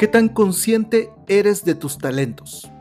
¿Qué tan consciente eres de tus talentos?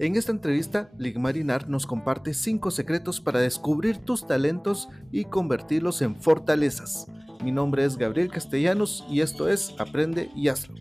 En esta entrevista, Ligmarinar nos comparte 5 secretos para descubrir tus talentos y convertirlos en fortalezas. Mi nombre es Gabriel Castellanos y esto es Aprende y Hazlo.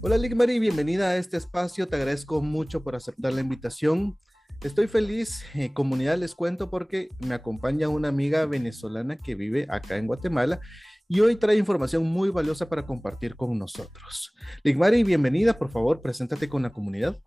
Hola Ligmari, bienvenida a este espacio. Te agradezco mucho por aceptar la invitación. Estoy feliz, eh, comunidad, les cuento porque me acompaña una amiga venezolana que vive acá en Guatemala y hoy trae información muy valiosa para compartir con nosotros. Ligmari, bienvenida, por favor, preséntate con la comunidad.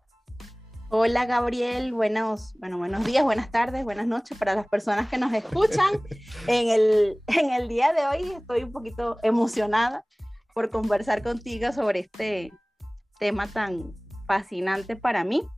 Hola Gabriel, buenos, bueno, buenos días, buenas tardes, buenas noches para las personas que nos escuchan. en, el, en el día de hoy estoy un poquito emocionada por conversar contigo sobre este tema tan fascinante para mí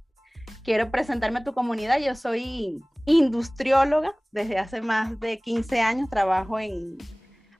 quiero presentarme a tu comunidad. Yo soy industrióloga desde hace más de 15 años, trabajo en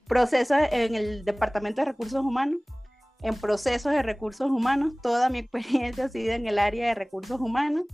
procesos en el Departamento de Recursos Humanos, en procesos de recursos humanos. Toda mi experiencia ha sido en el área de recursos humanos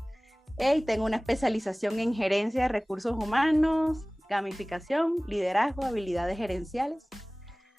y tengo una especialización en gerencia de recursos humanos, gamificación, liderazgo, habilidades gerenciales.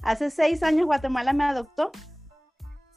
Hace seis años Guatemala me adoptó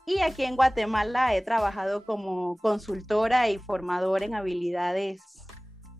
y aquí en Guatemala he trabajado como consultora y formadora en habilidades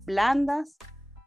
blandas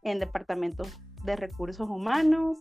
en departamentos de recursos humanos,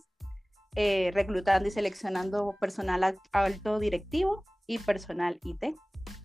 eh, reclutando y seleccionando personal alto directivo y personal IT.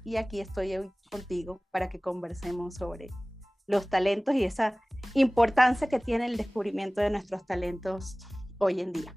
Y aquí estoy hoy contigo para que conversemos sobre los talentos y esa importancia que tiene el descubrimiento de nuestros talentos hoy en día.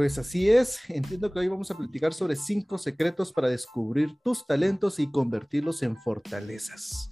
Pues así es, entiendo que hoy vamos a platicar sobre cinco secretos para descubrir tus talentos y convertirlos en fortalezas.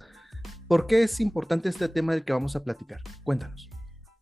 ¿Por qué es importante este tema del que vamos a platicar? Cuéntanos.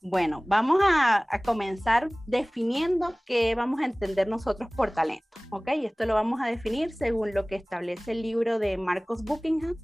Bueno, vamos a, comenzar definiendo qué vamos a entender nosotros por talento, ¿ok? Esto lo vamos a definir según lo que establece el libro de Marcos Buckingham,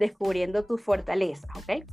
Descubriendo tu fortaleza, ¿ok?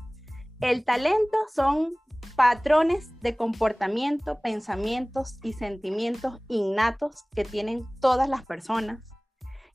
El talento son patrones de comportamiento, pensamientos y sentimientos innatos que tienen todas las personas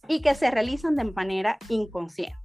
y que se realizan de manera inconsciente.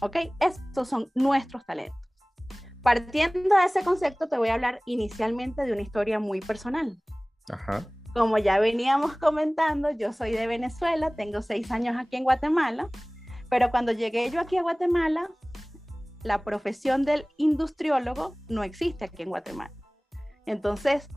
¿Ok? Estos son nuestros talentos. Partiendo de ese concepto, te voy a hablar inicialmente de una historia muy personal. Ajá. Como ya veníamos comentando, yo soy de Venezuela, tengo seis años aquí en Guatemala, pero cuando llegué yo aquí a Guatemala, la profesión del industriólogo no existe aquí en Guatemala. Entonces,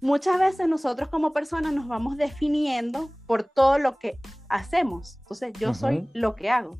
muchas veces nosotros como personas nos vamos definiendo por todo lo que hacemos. Entonces, yo soy lo que hago.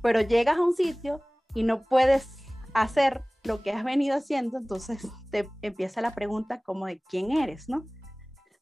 Pero llegas a un sitio y no puedes hacer lo que has venido haciendo, entonces te empieza la pregunta como de quién eres, ¿no?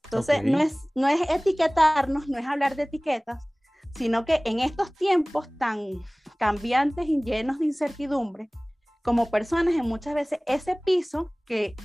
Entonces, no, es, no es etiquetarnos, no es hablar de etiquetas, sino que en estos tiempos tan cambiantes y llenos de incertidumbre, como personas, en muchas veces ese piso que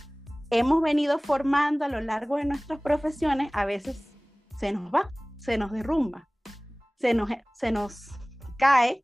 hemos venido formando a lo largo de nuestras profesiones, a veces se nos va, se nos derrumba, se nos, se nos cae,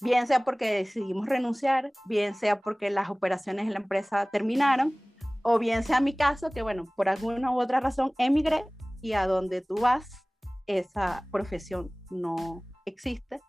bien sea porque decidimos renunciar, bien sea porque las operaciones en la empresa terminaron, o bien sea mi caso, que bueno, por alguna u otra razón emigré y a donde tú vas, esa profesión no existe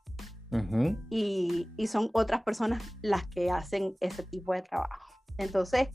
y, y, son otras personas las que hacen ese tipo de trabajo. Entonces,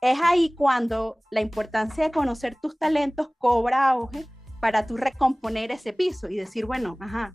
es ahí cuando la importancia de conocer tus talentos cobra auge para tú recomponer ese piso y decir, bueno, ajá,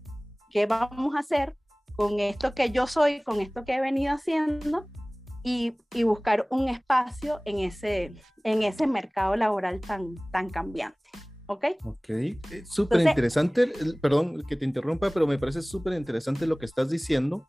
¿qué vamos a hacer con esto que yo soy, con esto que he venido haciendo? Y, y buscar un espacio en ese, en ese mercado laboral tan, tan cambiante. ¿Ok? Ok, eh, súper interesante, perdón que te interrumpa, pero me parece súper interesante lo que estás diciendo.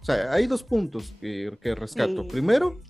O sea, hay dos puntos que, que rescato. Primero,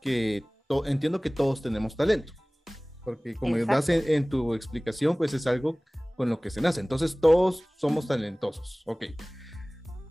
que entiendo que todos tenemos talento, porque como das en, tu explicación, pues es algo con lo que se nace. Entonces, todos somos talentosos, ok.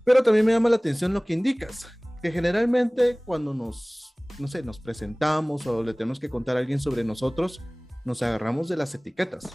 Pero también me llama la atención lo que indicas, que generalmente cuando nos, no sé, nos presentamos o le tenemos que contar a alguien sobre nosotros, nos agarramos de las etiquetas.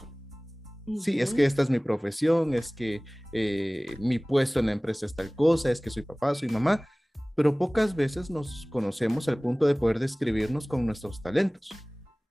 Sí, es que esta es mi profesión, es que eh, mi puesto en la empresa es tal cosa, es que soy papá, soy mamá, pero pocas veces nos conocemos al punto de poder describirnos con nuestros talentos.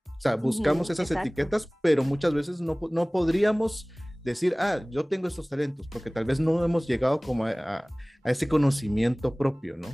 O sea, buscamos esas etiquetas, pero muchas veces no, no, podríamos decir, ah, yo tengo estos talentos, porque tal vez no hemos llegado como a, a ese conocimiento propio, ¿no?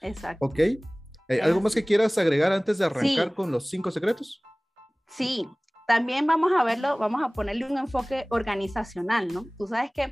Exacto. Ok. Eh, ¿Algo más que quieras agregar antes de arrancar con los cinco secretos? Sí, también vamos a verlo, vamos a ponerle un enfoque organizacional, ¿no? Tú sabes que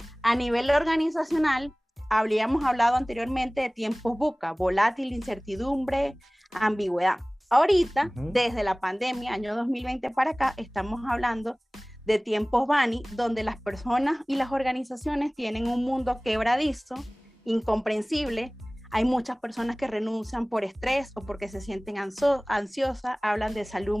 a nivel organizacional, habríamos hablado anteriormente de tiempos buca, volátil, incertidumbre, ambigüedad. Ahorita, desde la pandemia, año 2020 para acá, estamos hablando de tiempos Bani, donde las personas y las organizaciones tienen un mundo quebradizo, incomprensible. Hay muchas personas que renuncian por estrés o porque se sienten ansiosas, hablan de salud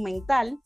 mental.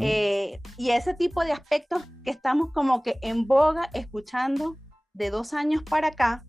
Eh, y ese tipo de aspectos que estamos como que en boga escuchando de dos años para acá,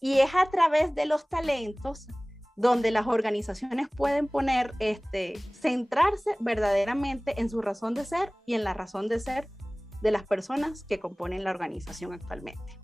y es a través de los talentos donde las organizaciones pueden poner, este, centrarse verdaderamente en su razón de ser y en la razón de ser de las personas que componen la organización actualmente.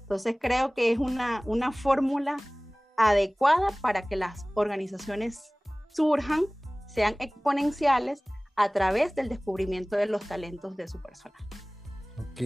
Entonces creo que es una, una fórmula adecuada para que las organizaciones surjan, sean exponenciales a través del descubrimiento de los talentos de su personal. Ok,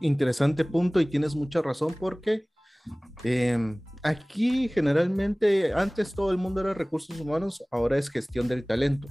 interesante punto y tienes mucha razón porque em, aquí generalmente antes todo el mundo era recursos humanos, ahora es gestión del talento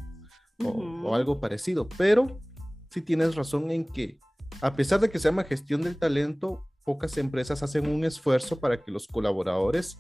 o, algo parecido, pero sí tienes razón en que a pesar de que se llama gestión del talento, pocas empresas hacen un esfuerzo para que los colaboradores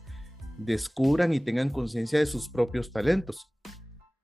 descubran y tengan conciencia de sus propios talentos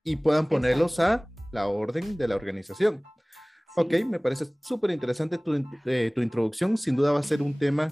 y puedan ponerlos a la orden de la organización. Ok, me parece súper interesante tu, eh, tu introducción. Sin duda va a ser un tema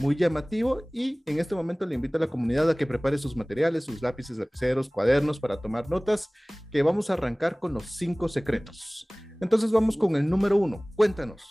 muy llamativo y en este momento le invito a la comunidad a que prepare sus materiales, sus lápices, lapiceros, cuadernos para tomar notas, que vamos a arrancar con los cinco secretos. Entonces vamos con el número uno. Cuéntanos.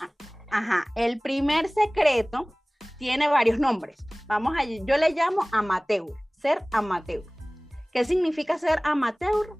Ajá, el primer secreto tiene varios nombres. Vamos a, yo le llamo amateur, ser amateur. ¿Qué significa ser amateur?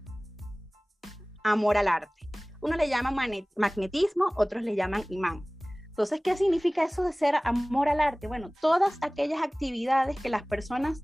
Amor al arte. Uno le llama magnetismo, otros le llaman imán. Entonces, ¿qué significa eso de ser amor al arte? Bueno, todas aquellas actividades que las personas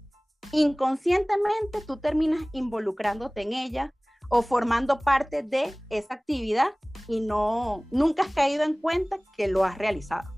inconscientemente tú terminas involucrándote en ella o formando parte de esa actividad y no nunca has caído en cuenta que lo has realizado.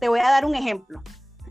Te voy a dar un ejemplo.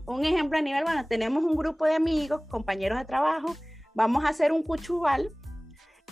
Un ejemplo a nivel, bueno, tenemos un grupo de amigos, compañeros de trabajo, vamos a hacer un cuchubal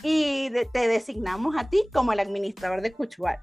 y te designamos a ti como el administrador de cuchubal.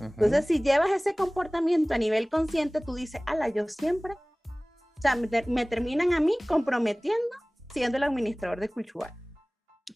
Entonces, si llevas ese comportamiento a nivel consciente, tú dices, ala, yo siempre, o sea, me, terminan a mí comprometiendo siendo el administrador de Cuchubal.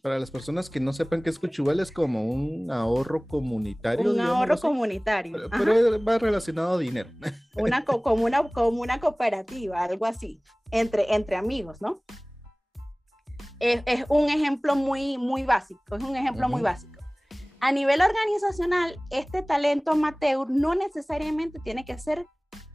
Para las personas que no sepan qué es Cuchubal, es como un ahorro comunitario. Un ahorro comunitario. Pero, va relacionado a dinero. Una, como, una, como una cooperativa, algo así, entre, entre amigos, ¿no? Es, es, un ejemplo muy, muy básico, es un ejemplo muy básico. A nivel organizacional, este talento amateur no necesariamente tiene que ser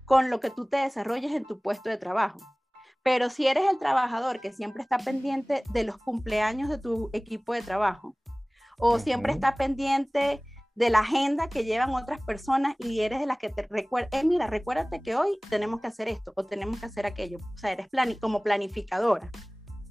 con lo que tú te desarrolles en tu puesto de trabajo. Pero si eres el trabajador que siempre está pendiente de los cumpleaños de tu equipo de trabajo, o siempre está pendiente de la agenda que llevan otras personas y eres de las que te recuerda, eh, mira, recuérdate que hoy tenemos que hacer esto o tenemos que hacer aquello. O sea, eres como planificadora.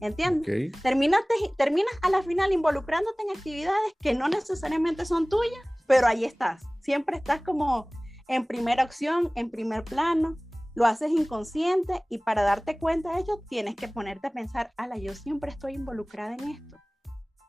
¿Entiendes? Terminas, terminas a la final involucrándote en actividades que no necesariamente son tuyas, pero ahí estás. Siempre estás como en primera opción, en primer plano, lo haces inconsciente y para darte cuenta de ello tienes que ponerte a pensar, ala, yo siempre estoy involucrada en esto.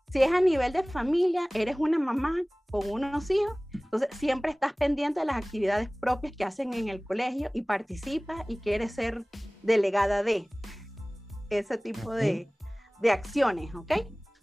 Si es a nivel de familia, eres una mamá con unos hijos, entonces siempre estás pendiente de las actividades propias que hacen en el colegio y participas y quieres ser delegada de ese tipo de, de acciones, ¿ok?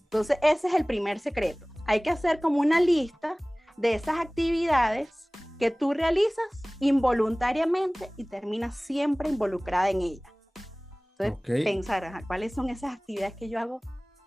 Entonces, ese es el primer secreto. Hay que hacer como una lista de esas actividades que tú realizas involuntariamente y terminas siempre involucrada en ellas. Entonces, pensar, ¿cuáles son esas actividades que yo hago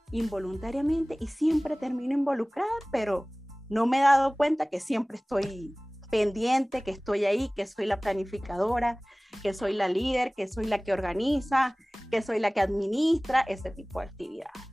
involuntariamente y siempre termino involucrada, pero no me he dado cuenta que siempre estoy pendiente, que estoy ahí, que soy la planificadora, que soy la líder, que soy la que organiza, que soy la que administra ese tipo de actividades.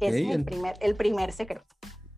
Ese es el primer, el primer secreto.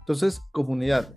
Entonces, comunidad,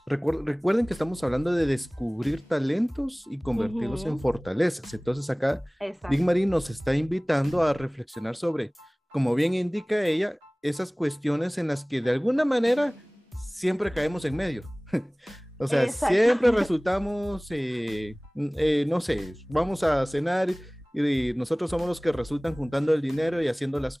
em, recuerden que estamos hablando de descubrir talentos y convertirlos en fortalezas. Entonces, acá Big Marie nos está invitando a reflexionar sobre, como bien indica ella, esas cuestiones en las que de alguna manera siempre caemos en medio. O sea, siempre resultamos, eh, eh, no sé, vamos a cenar y nosotros somos los que resultan juntando el dinero y haciendo las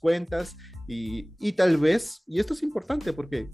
cuentas y, y tal vez, y esto es importante porque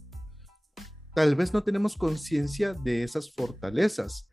tal vez no tenemos conciencia de esas fortalezas,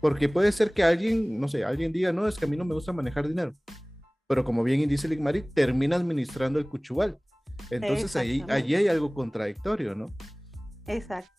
porque puede ser que alguien, no sé, alguien diga, no, es que a mí no me gusta manejar dinero, pero como bien dice Ligmari, termina administrando el cuchubal. Entonces ahí, allí hay algo contradictorio, ¿no? Exacto.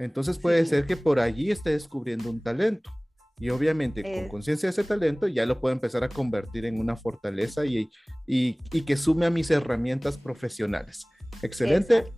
Entonces puede ser que por allí esté descubriendo un talento. Y obviamente con conciencia de ese talento ya lo puedo empezar a convertir en una fortaleza y, y, que sume a mis herramientas profesionales. Excelente.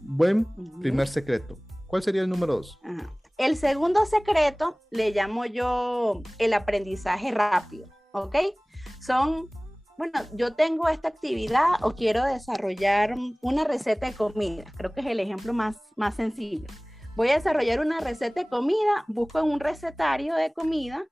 Buen primer secreto. ¿Cuál sería el número dos? El segundo secreto le llamo yo el aprendizaje rápido, ¿ok? Son, bueno, yo tengo esta actividad o quiero desarrollar una receta de comida. Creo que es el ejemplo más, más sencillo voy a desarrollar una receta de comida, busco un recetario de comida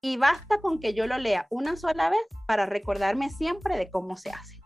y basta con que yo lo lea una sola vez para recordarme siempre de cómo se hace.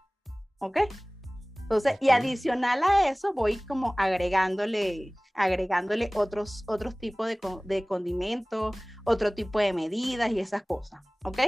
¿Ok? Entonces, y adicional a eso, voy como agregándole, agregándole otros, otros tipos de, de condimentos, otro tipo de medidas y esas cosas. ¿Ok?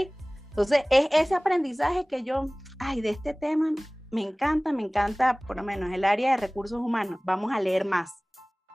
Entonces, es ese aprendizaje que yo, ay, de este tema me encanta, me encanta, por lo menos el área de recursos humanos. Vamos a leer más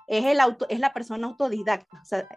es, el auto, es la persona autodidacta. O sea,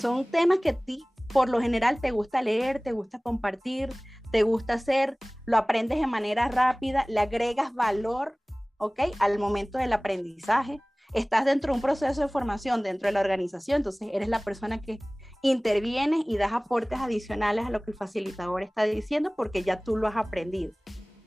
son temas que a ti por lo general te gusta leer, te gusta compartir, te gusta hacer, lo aprendes de manera rápida, le agregas valor, ¿ok? Al momento del aprendizaje. Estás dentro de un proceso de formación dentro de la organización, entonces eres la persona que interviene y das aportes adicionales a lo que el facilitador está diciendo porque ya tú lo has aprendido.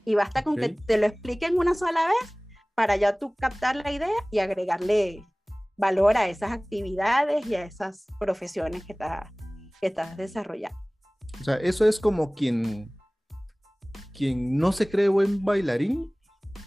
Y basta con que te lo expliquen una sola vez para ya tú captar la idea y agregarle valor a esas actividades y a esas profesiones que, que estás desarrollando. O sea, eso es como quien, quien no se cree buen bailarín,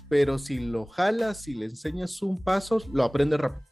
pero si lo jalas, si le enseñas un paso, lo aprende rápido.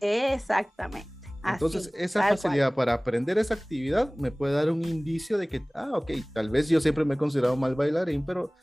Exactamente. Entonces, esa facilidad para aprender esa actividad me puede dar un indicio de que, ah, ok, tal vez yo siempre me he considerado mal bailarín, pero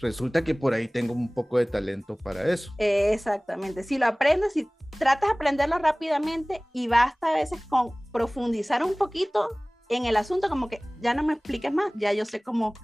resulta que por ahí tengo un poco de talento para eso. Exactamente. Si lo aprendes, si tratas de aprenderlo rápidamente y basta a veces con profundizar un poquito en el asunto, como que ya no me expliques más, ya yo sé cómo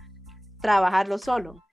trabajarlo solo.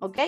¿Ok?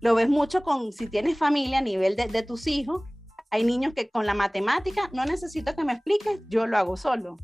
Lo ves mucho con si tienes familia a nivel de, tus hijos. Hay niños que con la matemática no necesito que me expliques, yo lo hago solo.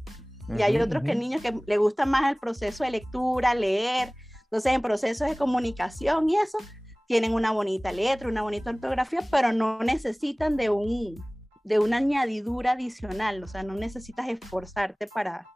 y hay otros que niños que le gusta más el proceso de lectura, leer, entonces, en procesos de comunicación y eso, tienen una bonita letra, una bonita ortografía, pero no necesitan de, un, de una añadidura adicional, o sea, no necesitas esforzarte para,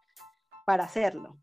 para hacerlo.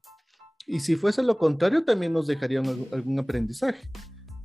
Y si fuese lo contrario, también nos dejarían algún aprendizaje.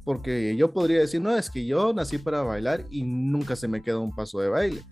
Porque yo podría decir, no, es que yo nací para bailar y nunca se me queda un paso de baile.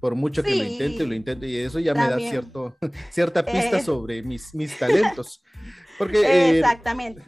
Por mucho que lo intente, lo intente, y eso ya me da cierto, cierta pista eh. sobre mis, mis talentos. Porque, eh, Exactamente.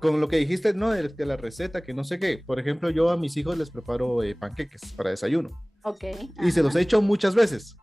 con lo que dijiste, ¿no? De, la receta, que no sé qué. Por ejemplo, yo a mis hijos les preparo eh, panqueques para desayuno. Ok. Y se los he hecho muchas veces.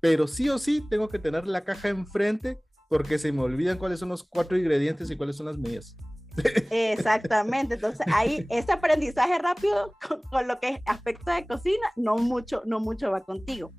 Pero sí o sí tengo que tener la caja enfrente porque se me olvidan cuáles son los cuatro ingredientes y cuáles son las medidas. Exactamente, entonces ahí ese aprendizaje rápido con, con, lo que es aspecto de cocina, no mucho, no mucho va contigo.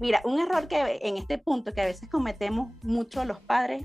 Mira, un error que en este punto que a veces cometemos mucho los padres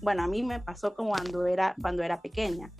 bueno, a mí me pasó como cuando era, cuando era pequeña.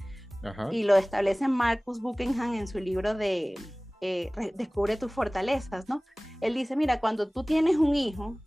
Y lo establece Marcus Buckingham en su libro de eh, Descubre tus fortalezas, ¿no? Él dice, mira, cuando tú tienes un hijo,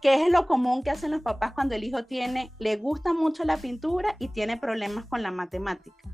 ¿qué es lo común que hacen los papás cuando el hijo tiene, le gusta mucho la pintura y tiene problemas con la matemática?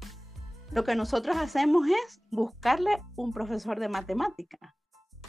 Lo que nosotros hacemos es buscarle un profesor de matemática.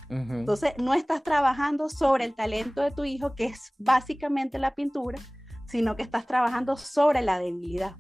Entonces, no estás trabajando sobre el talento de tu hijo, que es básicamente la pintura, sino que estás trabajando sobre la debilidad.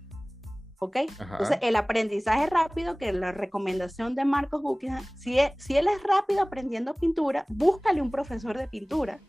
¿Ok? Entonces, el aprendizaje rápido, que la recomendación de Marcos Buckingham, si, si él es rápido aprendiendo pintura, búscale un profesor de pintura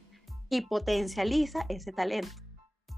y potencializa ese talento.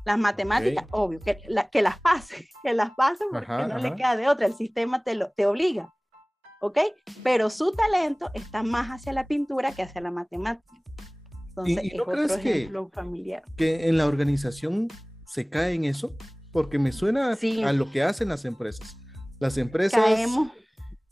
Las matemáticas, obvio, que, que las pase, que las pase porque no le queda de otra, el sistema te, lo, te obliga. ¿Ok? Pero su talento está más hacia la pintura que hacia la matemática. Entonces, ¿Y, no crees que, familiar. que en la organización se cae en eso? Porque me suena a lo que hacen las empresas. Las empresas...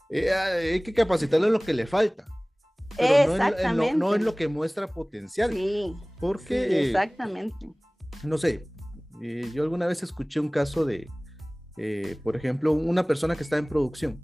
Eh, hay que capacitarlo en lo que le falta. Pero no en, lo, que muestra potencial. Sí. Porque... exactamente. no sé, eh, yo alguna vez escuché un caso de, eh, por ejemplo, una persona que está en producción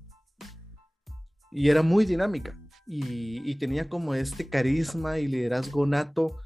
y era muy dinámica y, tenía como este carisma y liderazgo nato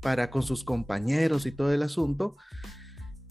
para con sus compañeros y todo el asunto.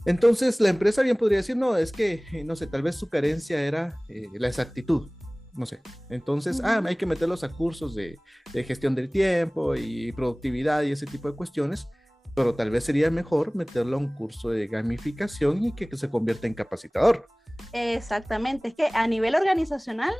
Entonces la empresa bien podría decir, no, es que, no sé, tal vez su carencia era eh, la exactitud, no sé. Entonces, ah, hay que meterlos a cursos de, de, gestión del tiempo y productividad y ese tipo de cuestiones, pero tal vez sería mejor meterlo a un curso de gamificación y que, que se convierta en capacitador. Exactamente, es que a nivel organizacional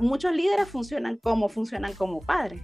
muchos líderes funcionan como funcionan como padres.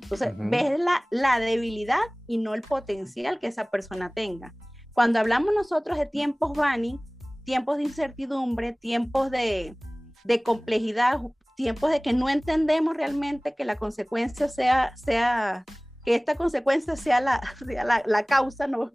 Entonces, ves la, la, debilidad y no el potencial que esa persona tenga. Cuando hablamos nosotros de tiempos Bani, tiempos de incertidumbre, tiempos de, de, complejidad, tiempos de que no entendemos realmente que la consecuencia sea, sea que esta consecuencia sea la, la, la causa, no,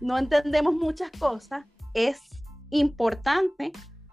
no entendemos muchas cosas, es importante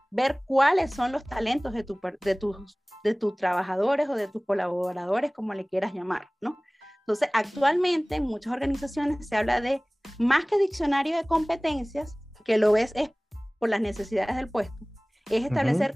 ver cuáles son los talentos de, tu, de, tus, de tus trabajadores o de tus colaboradores, como le quieras llamar, ¿no? Entonces, actualmente en muchas organizaciones se habla de más que diccionario de competencias, que lo ves es por las necesidades del puesto, es establecer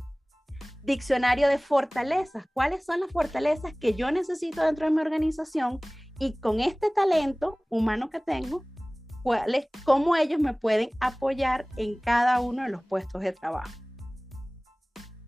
diccionario de fortalezas. ¿Cuáles son las fortalezas que yo necesito dentro de mi organización? Y con este talento humano que tengo, cuáles, cómo ellos me pueden apoyar en cada uno de los puestos de trabajo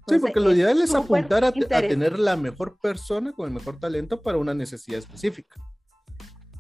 sí, porque lo ideal es apuntar a, tener la mejor persona con el mejor talento para una necesidad específica.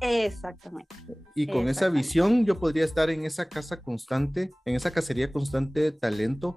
Exactamente. Y con esa visión yo podría estar en esa casa constante, en esa cacería constante de talento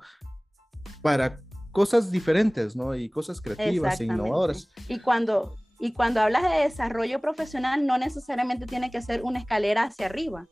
para cosas diferentes, ¿no? Y cosas creativas e innovadoras. Y cuando, y cuando hablas de desarrollo profesional, no necesariamente tiene que ser una escalera hacia arriba.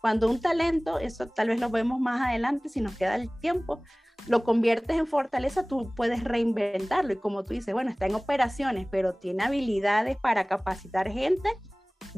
Cuando un talento, eso tal vez lo vemos más adelante si nos queda el tiempo, lo conviertes en fortaleza, tú puedes reinventarlo. Y como tú dices, bueno, está en operaciones, pero tiene habilidades para capacitar gente,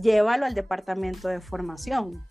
llévalo al departamento de formación.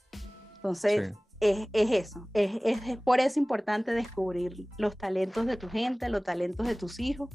Entonces, es, es, eso. Es, es, por eso importante descubrir los talentos de tu gente, los talentos de tus hijos.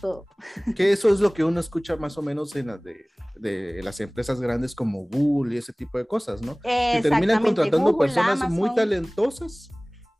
Todo. Que eso es lo que uno escucha más o menos en las de, de las empresas grandes como Google y ese tipo de cosas, ¿no? Que terminan contratando personas muy talentosas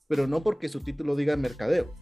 pero no porque su título diga mercadeo.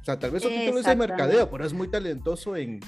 O sea, tal vez su título dice mercadeo, pero es muy talentoso en,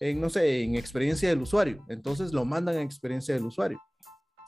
en, no sé, en experiencia del usuario. Entonces lo mandan a experiencia del usuario.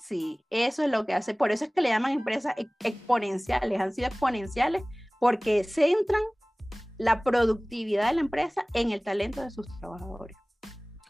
Sí, eso es lo que hace. Por eso es que le llaman empresas exponenciales. Han sido exponenciales porque centran la productividad de la empresa en el talento de sus trabajadores.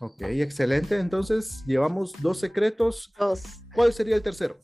Ok, excelente. Entonces, llevamos dos secretos. Dos. ¿Cuál sería el tercero?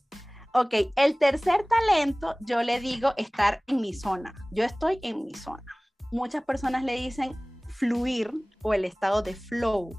Ok, el tercer talento, yo le digo estar en mi zona. Yo estoy en mi zona. Muchas personas le dicen fluir o el estado de flow.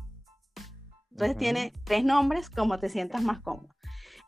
Entonces tiene tres nombres, como te sientas más cómodo.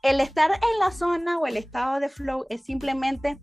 El estar en la zona o el estado de flow es simplemente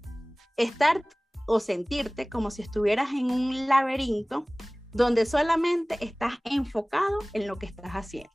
estar o sentirte como si estuvieras en un laberinto donde solamente estás enfocado en lo que estás haciendo.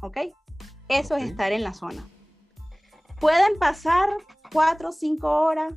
¿Ok? Eso es estar en la zona. Pueden pasar cuatro, cinco horas,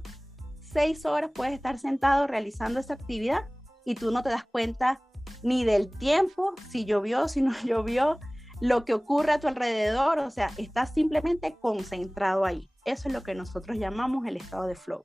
seis horas, puedes estar sentado realizando esa actividad y tú no te das cuenta ni del tiempo, si llovió, si no llovió, lo que ocurre a tu alrededor, o sea, estás simplemente concentrado ahí. Eso es lo que nosotros llamamos el estado de flow.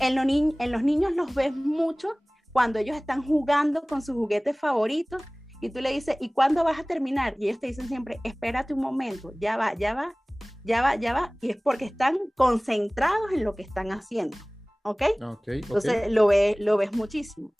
En, en los niños los ves mucho cuando ellos están jugando con sus juguetes favoritos y tú le dices, ¿y cuándo vas a terminar? Y ellos te dicen siempre, espérate un momento, ya va, ya va, ya va, ya va, y es porque están concentrados en lo que están haciendo. ¿Ok? okay Entonces Lo, ve, lo ves muchísimo.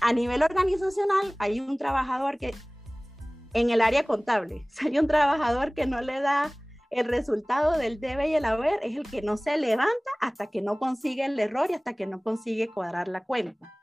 A nivel organizacional, hay un trabajador que, en el área contable, hay un trabajador que no le da el resultado del debe y el haber, es el que no se levanta hasta que no consigue el error y hasta que no consigue cuadrar la cuenta.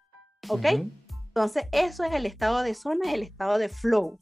¿Ok? Entonces, eso es el estado de zona, el estado de flow.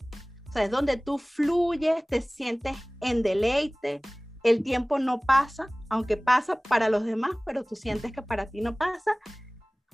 O sea, es donde tú fluyes, te sientes en deleite, el tiempo no pasa, aunque pasa para los demás, pero tú sientes que para ti no pasa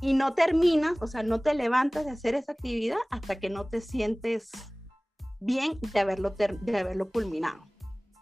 y no terminas, o sea, no te levantas de hacer esa actividad hasta que no te sientes bien de haberlo, de haberlo culminado.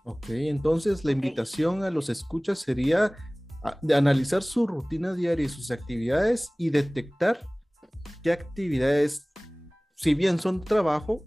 Ok, entonces la invitación a los escuchas sería de analizar su rutina diaria y sus actividades y detectar qué actividades, si bien son trabajo,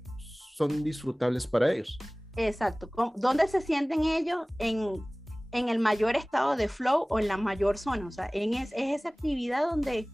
son disfrutables para ellos. Exacto. ¿Dónde se sienten ellos en, el mayor estado de flow o en la mayor zona? O sea, en es, esa actividad donde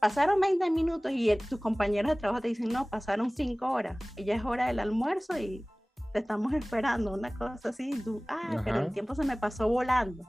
pasaron 20 minutos y tus compañeros de trabajo te dicen, no, pasaron 5 horas, y ya es hora del almuerzo y te estamos esperando, una cosa así, tú, ah, pero el tiempo se me pasó volando.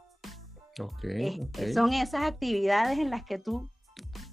Okay, Son esas actividades en las que tú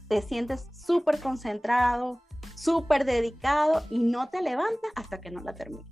te sientes súper concentrado, súper dedicado y no te levantas hasta que no la terminas.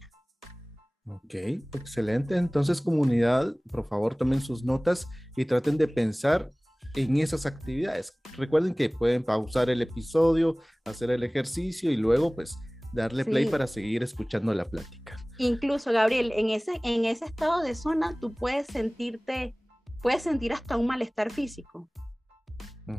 Ok, excelente. Entonces, comunidad, por favor, tomen sus notas y traten de pensar en esas actividades. Recuerden que pueden pausar el episodio, hacer el ejercicio y luego, pues, darle play para seguir escuchando la plática. Incluso, Gabriel, en ese, en ese estado de zona, tú puedes sentirte, puedes sentir hasta un malestar físico.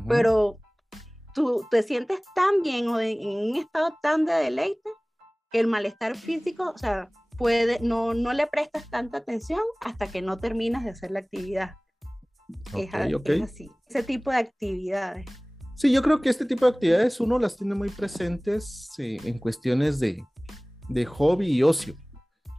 Pero tú te sientes tan bien o en un estado tan de deleite que el malestar físico, o sea, puede, no, no le prestas tanta atención hasta que no terminas de hacer la actividad. Es, así, ese tipo de actividades. Sí, yo creo que este tipo de actividades uno las tiene muy presentes en cuestiones de, de hobby y ocio.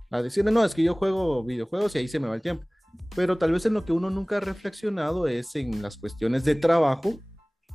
A decir, no, es que yo juego videojuegos y ahí se me va el tiempo. Pero tal vez en lo que uno nunca ha reflexionado es en las cuestiones de trabajo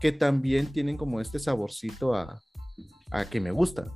que también tienen como este saborcito a, a que me gusta.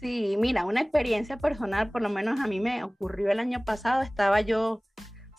Sí, mira, una experiencia personal, por lo menos a mí me ocurrió el año pasado, estaba yo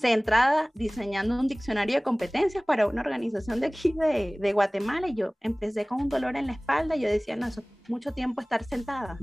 centrada diseñando un diccionario de competencias para una organización de aquí de, de Guatemala y yo empecé con un dolor en la espalda y yo decía, no, eso es mucho tiempo estar sentada.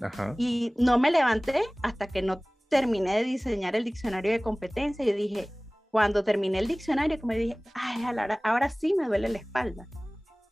Ajá. Y no me levanté hasta que no terminé de diseñar el diccionario de competencias y dije, cuando terminé el diccionario, que me dije, ay, ahora, sí me duele la espalda.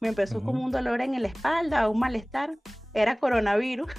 Me empezó como un dolor en la espalda, un malestar, era coronavirus,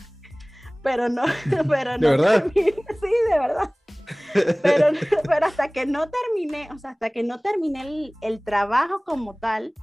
pero no, pero no. ¿De verdad? sí, de verdad. Pero, pero, hasta que no terminé, o sea, hasta que no terminé el, el, trabajo como tal,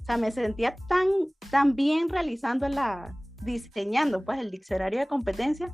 o sea, me sentía tan, tan bien realizando la, diseñando pues el diccionario de competencias,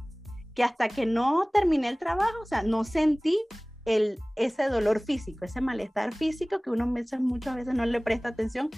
que hasta que no terminé el trabajo, o sea, no sentí el, ese dolor físico, ese malestar físico que uno muchas veces no le presta atención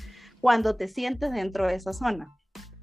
cuando te sientes dentro de esa zona.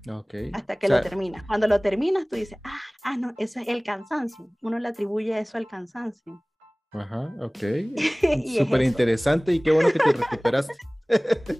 Okay. Hasta que lo terminas. Cuando lo terminas, tú dices, ah, ah, no, eso es el cansancio. Uno le atribuye eso al cansancio. Ajá, ok. Súper interesante y qué bueno que te recuperaste.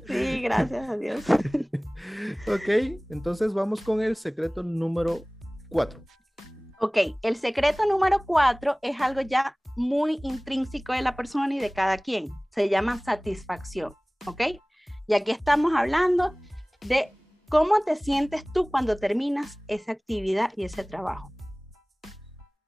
sí, gracias a Dios. ok, entonces vamos con el secreto número cuatro. Ok, el secreto número cuatro es algo ya muy intrínseco de la persona y de cada quien. Se llama satisfacción, ¿ok? Y aquí estamos hablando de cómo te sientes tú cuando terminas esa actividad y ese trabajo.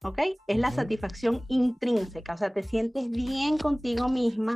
¿Ok? Es la satisfacción intrínseca, o sea, te sientes bien contigo misma,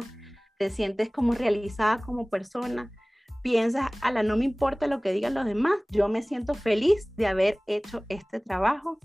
te sientes como realizada como persona, piensas, a la no me importa lo que digan los demás, yo me siento feliz de haber hecho este trabajo,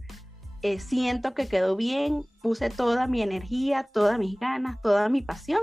eh, siento que quedó bien, puse toda mi energía, todas mis ganas, toda mi pasión.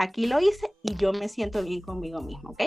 Aquí lo hice y yo me siento bien conmigo mismo, ¿ok?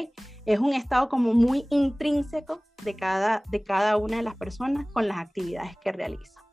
Es un estado como muy intrínseco de cada, de cada una de las personas con las actividades que realiza.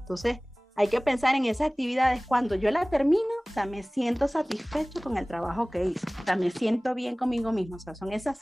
Entonces, hay que pensar en esas actividades cuando yo la termino, o sea, me siento satisfecho con el trabajo que hice, o sea, me siento bien conmigo mismo, o sea, son esas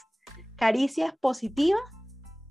caricias positivas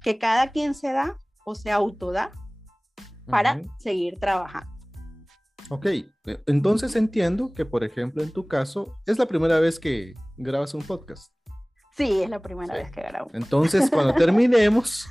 que cada quien se da o se autoda para seguir trabajando. Ok, entonces entiendo que, por ejemplo, en tu caso, es la primera vez que grabas un podcast. Sí, es la primera vez que grabo. Entonces, cuando terminemos,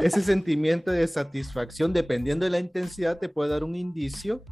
ese sentimiento de satisfacción, dependiendo de la intensidad, te puede dar un indicio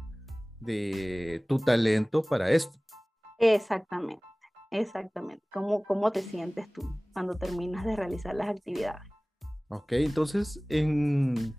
de tu talento para esto. Exactamente, exactamente. ¿Cómo, cómo te sientes tú cuando terminas de realizar las actividades? Ok, entonces, en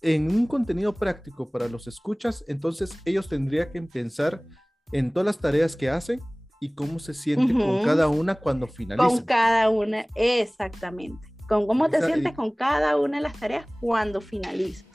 en un contenido práctico para los escuchas, entonces ellos tendrían que pensar en todas las tareas que hacen y cómo se siente con cada una cuando finaliza. Con cada una, exactamente. Con cómo te sientes con cada una de las tareas cuando finalizas.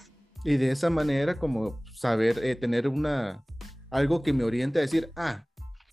Y de esa manera como saber, eh, tener una, algo que me oriente a decir, ah,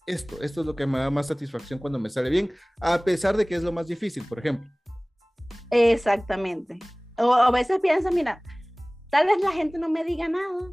esto, esto es lo que me da más satisfacción cuando me sale bien, a pesar de que es lo más difícil, por ejemplo. Exactamente. O a veces piensa, mira, Tal vez la gente no me diga nada,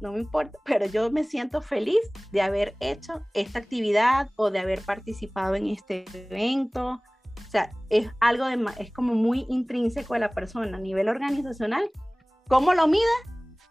no me importa, pero yo me siento feliz de haber hecho esta actividad o de haber participado en este evento. O sea, es algo de, es como muy intrínseco de la persona a nivel organizacional. ¿Cómo lo mide?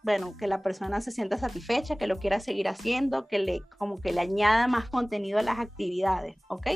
Bueno, que la persona se sienta satisfecha, que lo quiera seguir haciendo, que le, como que le añada más contenido a las actividades, ¿ok?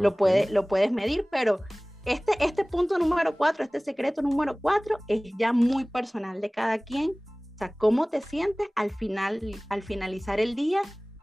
Lo, puede, lo puedes medir, pero este, este punto número cuatro, este secreto número cuatro, es ya muy personal de cada quien. O sea, cómo te sientes al final, al finalizar el día,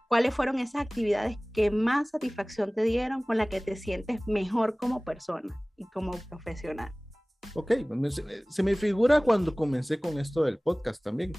cuáles fueron esas actividades que más satisfacción te dieron, con las que te sientes mejor como persona y como profesional. Ok, se me figura cuando comencé con esto del podcast también,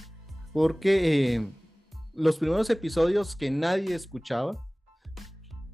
porque eh, los primeros episodios que nadie escuchaba,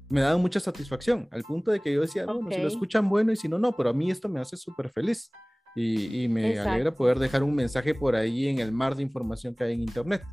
me daban mucha satisfacción, al punto de que yo decía, bueno, si lo escuchan bueno y si no, no, pero a mí esto me hace súper feliz y, me alegra poder dejar un mensaje por ahí en el mar de información que hay en Internet.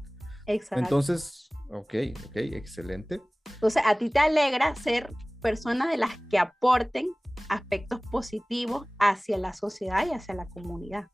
Exacto. Entonces, ok, ok, excelente. Entonces, a ti te alegra ser persona de las que aporten aspectos positivos hacia la sociedad y hacia la comunidad.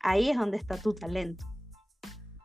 Ahí es donde está tu talento.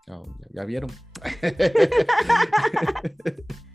Oh, ya, vieron.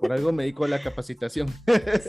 por, algo me dedico a la capacitación.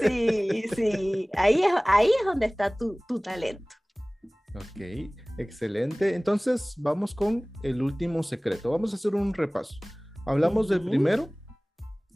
sí, sí. Ahí es, ahí es donde está tu, tu talento. Ok, excelente. Entonces vamos con el último secreto. Vamos a hacer un repaso. Hablamos del primero,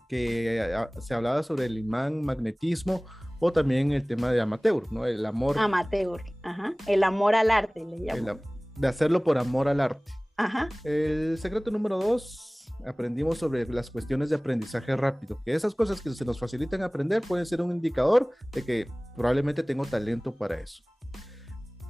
que ah, se hablaba sobre el imán, magnetismo o también el tema de amateur, ¿no? El amor. Amateur, ajá. El amor al arte, le llamo. de hacerlo por amor al arte. Ajá. El secreto número dos, aprendimos sobre las cuestiones de aprendizaje rápido, que esas cosas que se nos facilitan aprender pueden ser un indicador de que probablemente tengo talento para eso.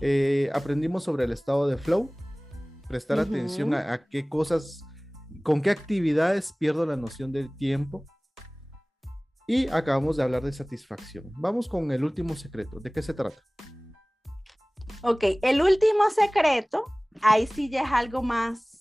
Eh, aprendimos sobre el estado de flow, prestar atención a, qué cosas, con qué actividades pierdo la noción del tiempo. Y acabamos de hablar de satisfacción. Vamos con el último secreto. ¿De qué se trata? Ok, el último secreto, ahí sí ya es algo más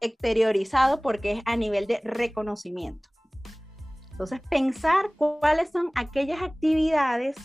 exteriorizado porque es a nivel de reconocimiento. Entonces, pensar cuáles son aquellas actividades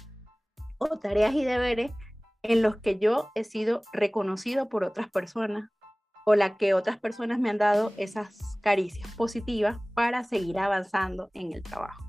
o tareas y deberes en los que yo he sido reconocido por otras personas o la que otras personas me han dado esas caricias positivas para seguir avanzando en el trabajo.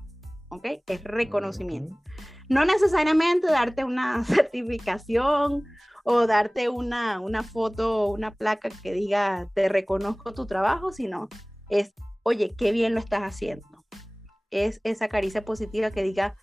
¿Ok? Es reconocimiento. No necesariamente darte una certificación o darte una, una foto o una placa que diga te reconozco tu trabajo, sino es, oye, qué bien lo estás haciendo. Es esa caricia positiva que diga,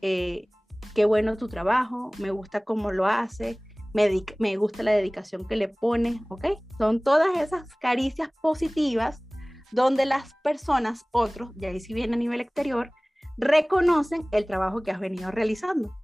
eh, qué bueno tu trabajo, me gusta cómo lo hace, me, me gusta la dedicación que le pone, ¿ok? Son todas esas caricias positivas donde las personas, otros, y ahí si viene a nivel exterior, reconocen el trabajo que has venido realizando.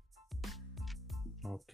Ok.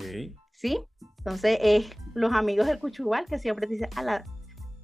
¿Sí? Entonces es los amigos del Cuchubal que siempre dicen, a la,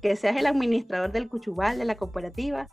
que seas el administrador del Cuchubal, de la cooperativa,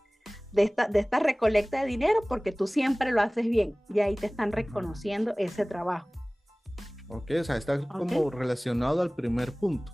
de esta, de esta recolecta de dinero porque tú siempre lo haces bien y ahí te están reconociendo ese trabajo. Ok, o sea, está como relacionado al primer punto.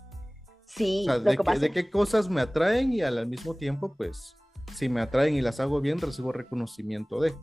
Sí, de, qué cosas me atraen y al mismo tiempo, pues, si me atraen y las hago bien, recibo reconocimiento de.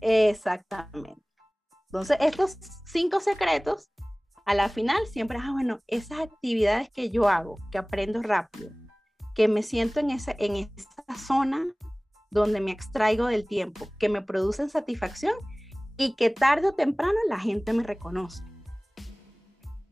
Exactamente. Entonces, estos cinco secretos, a la final siempre, ah, bueno, esas actividades que yo hago, que aprendo rápido, que me siento en esa, en esa zona donde me extraigo del tiempo, que me producen satisfacción y que tarde o temprano la gente me reconoce.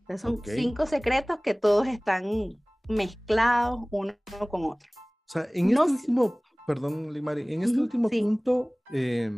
Entonces son cinco secretos que todos están mezclados uno con otro. O sea, en este último, perdón, Limari, en este último punto, eh,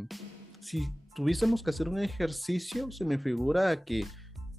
si tuviésemos que hacer un ejercicio, se me figura que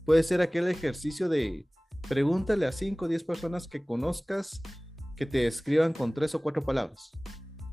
puede ser aquel ejercicio de pregúntale a cinco o diez personas que conozcas que te escriban con tres o cuatro palabras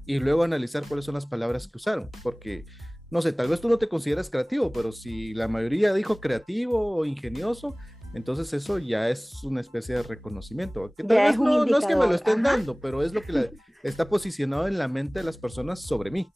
y luego analizar cuáles son las palabras que usaron, porque no sé, tal vez tú no te consideras creativo, pero si la mayoría dijo creativo o ingenioso, entonces eso ya es una especie de reconocimiento. Que tal vez no, es que me lo estén dando, pero es lo que está posicionado en la mente de las personas sobre mí.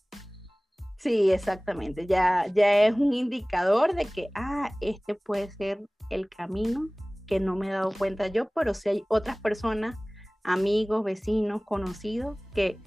Sí, exactamente. Ya, ya es un indicador de que, ah, este puede ser el camino que no me he dado cuenta yo, pero si hay otras personas, amigos, vecinos, conocidos, que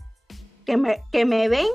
que me, que me ven,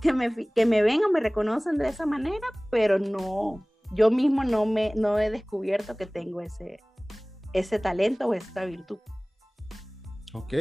que me, que me ven o me reconocen de esa manera, pero no, yo mismo no me no he descubierto que tengo ese, ese talento o esa virtud. Ok.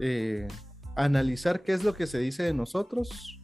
Eh, analizar qué es lo que se dice de nosotros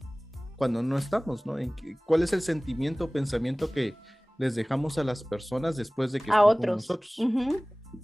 cuando no estamos, ¿no? En ¿Cuál es el sentimiento o pensamiento que les dejamos a las personas después de que a otros. nosotros?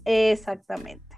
Exactamente.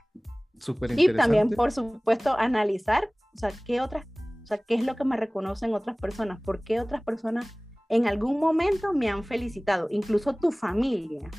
Súper interesante. Y también, por supuesto, analizar o sea, ¿qué otras, o sea, qué es lo que me reconocen otras personas? ¿Por qué otras personas en algún momento me han felicitado? Incluso tu familia.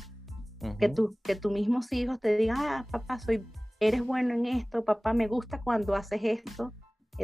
que, tú, que tus mismos hijos te digan, ah, papá, soy, eres bueno en esto, papá, me gusta cuando haces esto.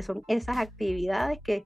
Son esas actividades que,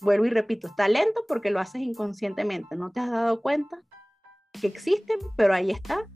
vuelvo y repito, talento porque lo haces inconscientemente, no te has dado cuenta que existen, pero ahí está,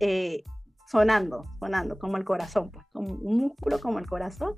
eh, sonando, sonando, como el corazón, pues, como un músculo como el corazón,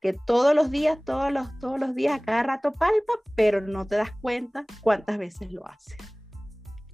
que todos los días, todos los, todos los días, a cada rato palpa, pero no te das cuenta cuántas veces lo hace.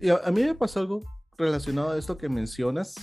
Y a, mí me pasó algo relacionado a esto que mencionas.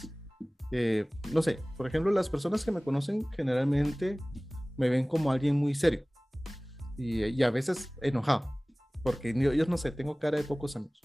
Eh, no sé, por ejemplo, las personas que me conocen generalmente me ven como alguien muy serio y, y a veces enojado, porque yo, yo, no sé, tengo cara de pocos amigos.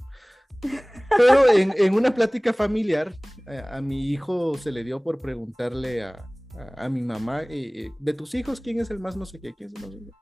Pero en, en una plática familiar, a, a, mi hijo se le dio por preguntarle a, a, mi mamá, eh, eh, de tus hijos, ¿quién es el más no sé qué? ¿Quién es el más no sé qué?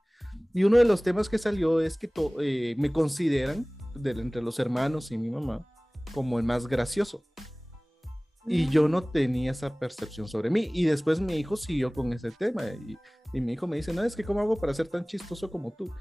Y uno de los temas que salió es que eh, me consideran, de, entre los hermanos y mi mamá, como el más gracioso. Y yo no tenía esa percepción sobre mí. Y después mi hijo siguió con ese tema. Y, y mi hijo me dice, no, es que ¿cómo hago para ser tan chistoso como tú?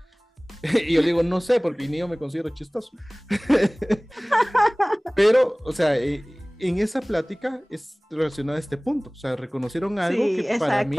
y yo digo, no sé, porque ni yo me considero chistoso. Pero, o sea, eh, en esa plática es relacionada a este punto. O sea, reconocieron algo que, para mí,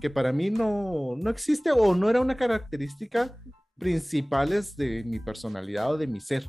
que para mí no, no existe o no era una característica principales de mi personalidad o de mi ser.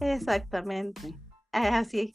Exactamente. Es así.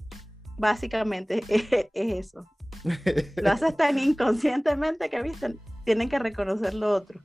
Básicamente es, eso. Lo haces tan inconscientemente que, viste, tienen que reconocer lo otro.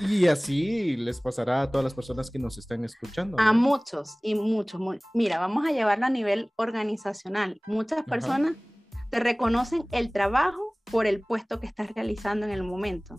Y así les pasará a todas las personas que nos están escuchando. A muchos y muchos. Mira, vamos a llevarlo a nivel organizacional. Muchas personas te reconocen el trabajo por el puesto que estás realizando en el momento.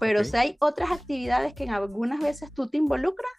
Pero si hay otras actividades que en algunas veces tú te involucras,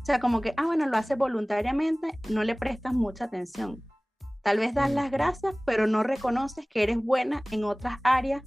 o sea, como que, ah, bueno, lo haces voluntariamente, no le prestas mucha atención. Tal vez das las gracias, pero no reconoces que eres buena en otras áreas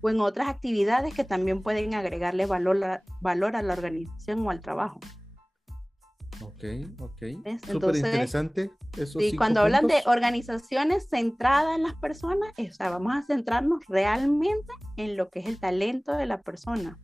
o en otras actividades que también pueden agregarle valor, valor a la organización o al trabajo. Ok, ok. Súper interesante. Y cuando hablan de organizaciones centradas en las personas, o sea, vamos a centrarnos realmente en lo que es el talento de la persona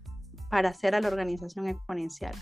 para hacer a la organización exponencial.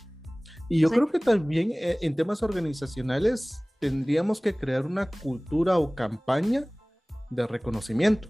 Y yo creo que también eh, en temas organizacionales tendríamos que crear una cultura o campaña de reconocimiento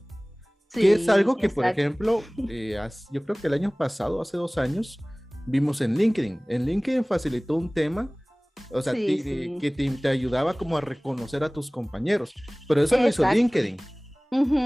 que es algo que, por ejemplo, eh, yo creo que el año pasado, hace dos años, vimos en LinkedIn. En LinkedIn facilitó un tema, o sea, que te, ayudaba como a reconocer a tus compañeros, pero eso lo hizo LinkedIn.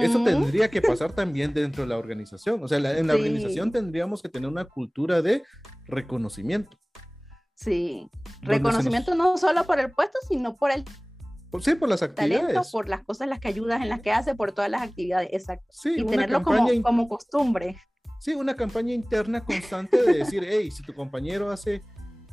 Eso tendría que pasar también dentro de la organización. O sea, en la organización tendríamos que tener una cultura de reconocimiento. Sí, reconocimiento no solo por el puesto, sino por el sí, por las actividades. Talento, por las cosas en las que ayudas, en las que hace, por todas las actividades, exacto. Sí, y tenerlo como, como costumbre. Sí, una campaña interna constante de decir, hey, si tu compañero hace,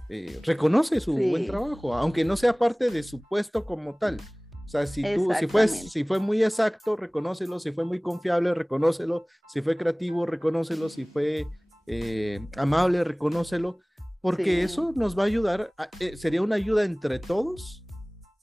eh, reconoce su buen trabajo, aunque no sea parte de su puesto como tal. O sea, si, tú, si, fue, si fue muy exacto, reconócelo, si fue muy confiable, reconócelo, si fue creativo, reconócelo, si fue eh, amable, reconócelo, porque eso nos va a ayudar, eh, sería una ayuda entre todos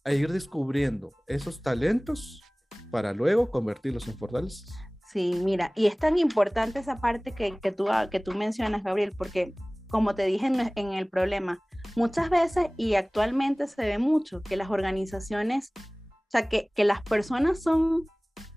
a ir descubriendo esos talentos para luego convertirlos en fortalezas. Sí, mira, y es tan importante esa parte que, que, tú, que tú mencionas, Gabriel, porque como te dije en, el problema, muchas veces y actualmente se ve mucho que las organizaciones, o sea, que, que las personas son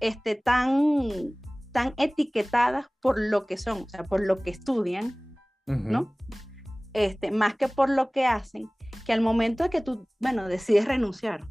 este, tan, tan etiquetadas por lo que son, o sea, por lo que estudian, ¿no? Este, más que por lo que hacen que al momento de que tú, bueno, decides renunciar,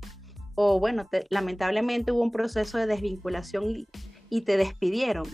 o bueno, lamentablemente hubo un proceso de desvinculación y, te despidieron,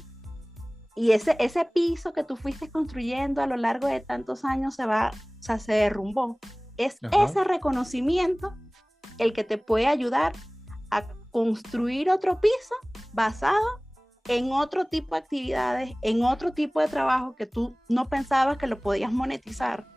y ese, ese piso que tú fuiste construyendo a lo largo de tantos años se va, o sea, se derrumbó. Es ese reconocimiento el que te puede ayudar a construir otro piso basado en otro tipo de actividades, en otro tipo de trabajo que tú no pensabas que lo podías monetizar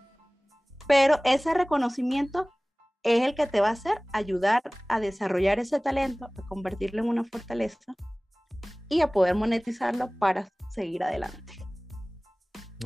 pero ese reconocimiento es el que te va a hacer ayudar a desarrollar ese talento, a convertirlo en una fortaleza y a poder monetizarlo para seguir adelante.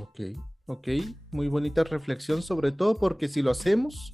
Ok, ok, muy bonita reflexión, sobre todo porque si lo hacemos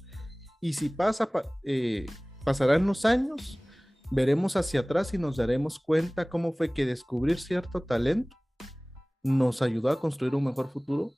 y si pasa, eh, pasarán los años, veremos hacia atrás y nos daremos cuenta cómo fue que descubrir cierto talento nos ayudó a construir un mejor futuro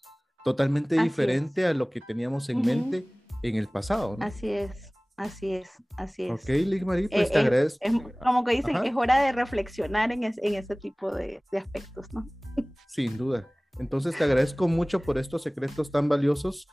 totalmente diferente a lo que teníamos en mente en el pasado. Así es. Así es, así es. Ok, Liz Marie, pues te agradezco. como que dicen, es hora de reflexionar en, en ese tipo de, de, aspectos, ¿no? Sin duda. Entonces te agradezco mucho por estos secretos tan valiosos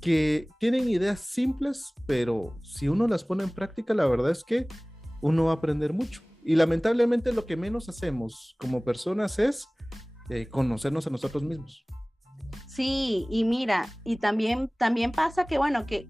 que tienen ideas simples, pero si uno las pone en práctica, la verdad es que uno va a aprender mucho. Y lamentablemente lo que menos hacemos como personas es eh, conocernos a nosotros mismos. Sí, y mira, y también, también pasa que, bueno, que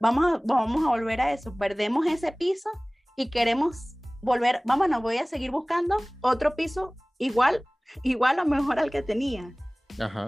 vamos a, vamos a volver a eso, perdemos ese piso y queremos volver, vámonos, voy a seguir buscando otro piso igual, igual o mejor al que tenía.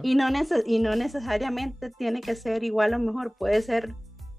Y, no y no necesariamente tiene que ser igual o mejor, puede ser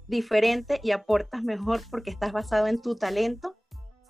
diferente y aportas mejor porque estás basado en tu talento,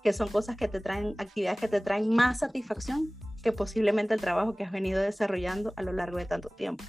que son cosas que te traen, actividades que te traen más satisfacción que posiblemente el trabajo que has venido desarrollando a lo largo de tanto tiempo.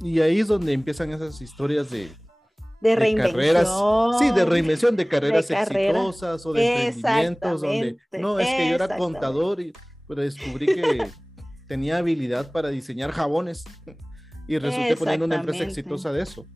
Y ahí es donde empiezan esas historias de, de, reinvención. carreras, sí, de reinvención, de carreras exitosas o de emprendimientos donde, no, es que yo era contador y pero descubrí que tenía habilidad para diseñar jabones y resulté poniendo una empresa exitosa de eso.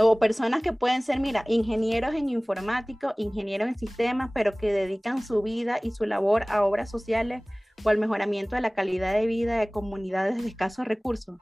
O personas que pueden ser, mira, ingenieros en informático, ingenieros en sistemas, pero que dedican su vida y su labor a obras sociales o al mejoramiento de la calidad de vida de comunidades de escasos recursos.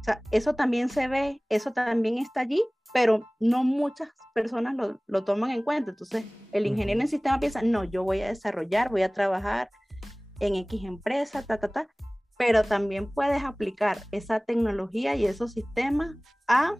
O sea, eso también se ve, eso también está allí, pero no muchas personas lo, lo toman en cuenta. Entonces, el ingeniero en sistema piensa, no, yo voy a desarrollar, voy a trabajar en X empresa, ta, ta, ta, pero también puedes aplicar esa tecnología y esos sistemas a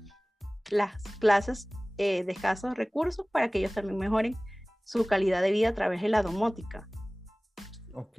las clases eh, de escasos recursos para que ellos también mejoren su calidad de vida a través de la domótica. Ok.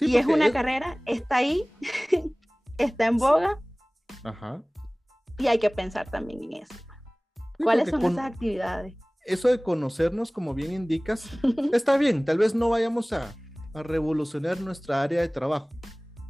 Y es una carrera, está ahí, está en boga. Ajá. Y hay que pensar también en eso. ¿Cuáles son esas actividades? Eso de conocernos, como bien indicas, está bien. Tal vez no vayamos a, a revolucionar nuestra área de trabajo.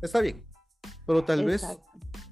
Está bien. Pero tal vez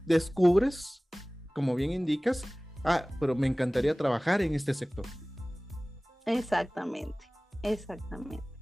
descubres, como bien indicas, ah, pero me encantaría trabajar en este sector. Exactamente, exactamente.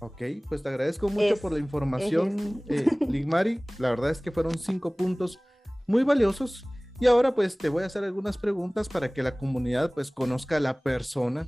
Ok, pues te agradezco mucho por la información, eh, Ligmari. La verdad es que fueron cinco puntos muy valiosos. Y ahora pues te voy a hacer algunas preguntas para que la comunidad pues conozca a la persona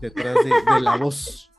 detrás de, la voz.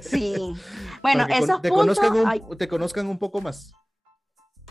Sí. Bueno, esos te, puntos... Conozcan te conozcan un poco más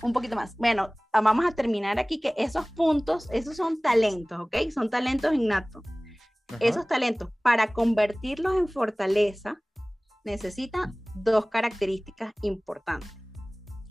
un poquito más. Bueno, vamos a terminar aquí que esos puntos, esos son talentos, ¿ok? Son talentos innatos. Esos talentos, para convertirlos en fortaleza, necesitan dos características importantes.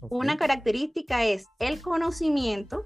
Una característica es el conocimiento,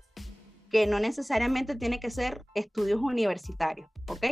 que no necesariamente tiene que ser estudios universitarios, ¿ok?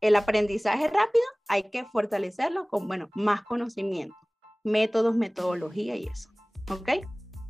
El aprendizaje rápido hay que fortalecerlo con, bueno, más conocimiento, métodos, metodología y eso, ¿ok?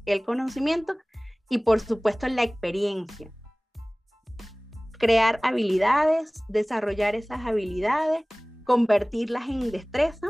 el conocimiento y por supuesto la experiencia. Crear habilidades, desarrollar esas habilidades, convertirlas en destreza.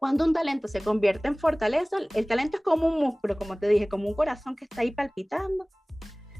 Cuando un talento se convierte en fortaleza, el talento es como un músculo, como te dije, como un corazón que está ahí palpitando,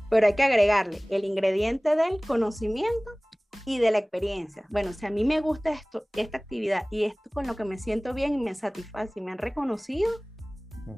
pero hay que agregarle el ingrediente del conocimiento y de la experiencia. Bueno, si a mí me gusta esto, esta actividad y esto con lo que me siento bien y me satisface y me han reconocido,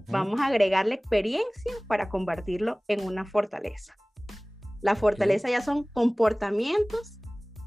Vamos a agregarle experiencia para convertirlo en una fortaleza. La fortaleza ya son comportamientos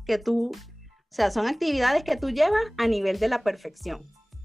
que tú, o sea, son actividades que tú llevas a nivel de la perfección.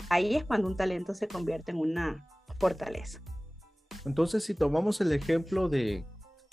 Ahí es cuando un talento se convierte en una fortaleza. Entonces, si tomamos el ejemplo de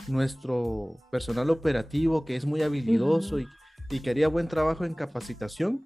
nuestro personal operativo que es muy habilidoso y, y que haría buen trabajo en capacitación,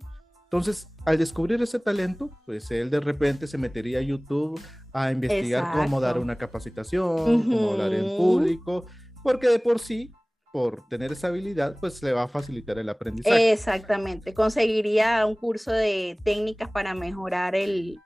entonces, al descubrir ese talento, pues él de repente se metería a YouTube a investigar cómo dar una capacitación, cómo hablar en público, porque de por sí, por tener esa habilidad, pues le va a facilitar el aprendizaje. Exactamente, conseguiría un curso de técnicas para mejorar el,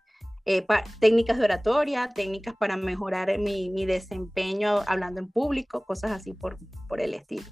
eh, técnicas de oratoria, técnicas para mejorar mi, mi, desempeño hablando en público, cosas así por, por el estilo.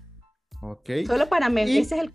Ok. Solo para mí, ese es el...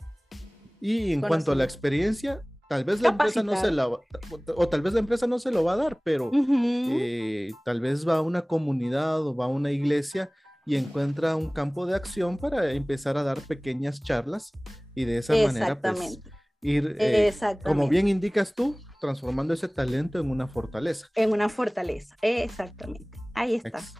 Y en cuanto a la experiencia, Tal vez la empresa no se la o tal vez la empresa no se lo va a dar, pero eh, tal vez va a una comunidad o va a una iglesia y encuentra un campo de acción para empezar a dar pequeñas charlas y de esa manera pues, ir, eh, como bien indicas tú, transformando ese talento en una fortaleza. En una fortaleza, exactamente. Ahí está.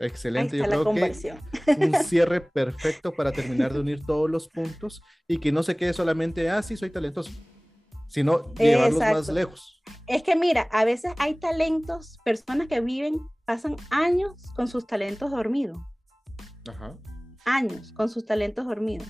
Excelente, yo creo que un cierre perfecto para terminar de unir todos los puntos y que no se quede solamente, ah, sí, soy talentoso, sino llevarlos más lejos. Es que mira, a veces hay talentos, personas que viven, pasan años con sus talentos dormidos. Ajá. Años con sus talentos dormidos.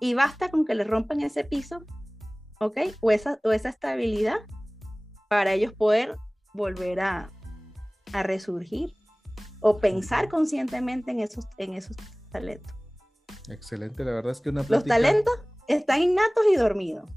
Y basta con que le rompan ese piso, ¿ok? O esa, o esa estabilidad para ellos poder volver a, a resurgir o pensar conscientemente en esos, en esos talentos. Excelente, la verdad es que una Los talentos están innatos y dormidos.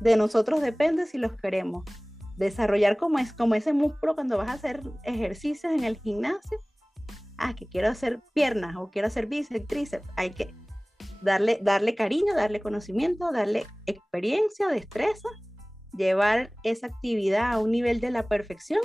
De nosotros depende si los queremos desarrollar como es como ese músculo cuando vas a hacer ejercicios en el gimnasio. Ah, que quiero hacer piernas o quiero hacer bíceps, tríceps. Hay que darle, darle cariño, darle conocimiento, darle experiencia, destreza, llevar esa actividad a un nivel de la perfección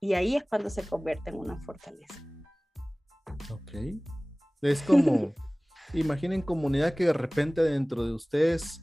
y ahí es cuando se convierte en una fortaleza. Ok. Es como, imaginen comunidad que de repente dentro de ustedes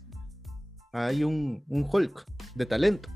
hay un, un Hulk de talento.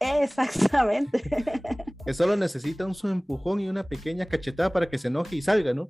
Exactamente. Que solo necesita un su empujón y una pequeña cachetada para que se enoje y salga, ¿no?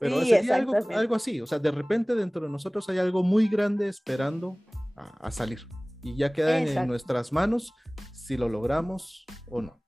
Pero sería algo, algo, así, o sea, de repente dentro de nosotros hay algo muy grande esperando a, salir y ya queda en, nuestras manos si lo logramos o no.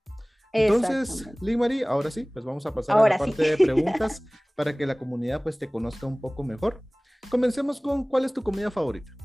Entonces, Limari, ahora sí, pues vamos a pasar a la parte de preguntas para que la comunidad pues te conozca un poco mejor. Comencemos con, ¿cuál es tu comida favorita?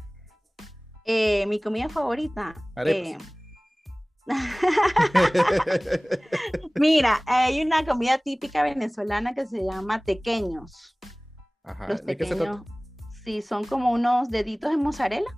Eh, mi comida favorita. Eh, Mira, hay una comida típica venezolana que se llama tequeños. Ajá. Los tequeños, sí, son como unos deditos de mozzarella,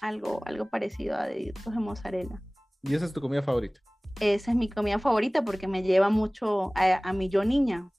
algo, algo parecido a deditos de mozzarella. ¿Y esa es tu comida favorita? Esa es mi comida favorita porque me lleva mucho a, a mi yo niña.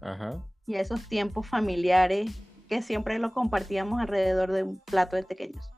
Ajá. Y a esos tiempos familiares que siempre lo compartíamos alrededor de un plato de pequeños.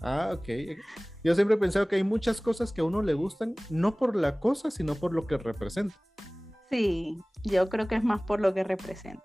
ah, ok. Yo siempre he pensado que hay muchas cosas que a uno le gustan, no por la cosa, sino por lo que representa. Sí, yo creo que es más por lo que representa.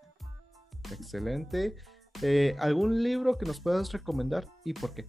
Excelente. Eh, ¿Algún libro que nos puedas recomendar y por qué?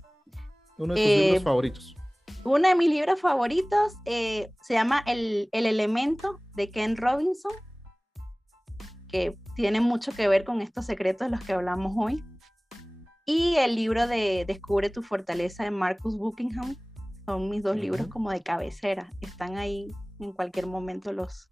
Uno de tus libros eh, favoritos. Uno de mis libros favoritos eh, se llama el, el, Elemento de Ken Robinson, que tiene mucho que ver con estos secretos de los que hablamos hoy. Y el libro de Descubre tu fortaleza de Marcus Buckingham. Son mis dos libros como de cabecera. Están ahí en cualquier momento los,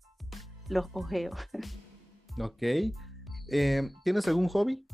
los ojeo. Ok. Eh, ¿Tienes algún hobby?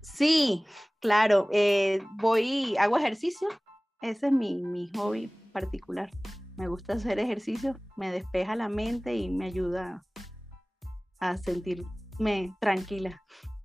Sí, claro. Eh, voy, hago ejercicio. Ese es mi, mi hobby particular. Me gusta hacer ejercicio, me despeja la mente y me ayuda a sentirme tranquila.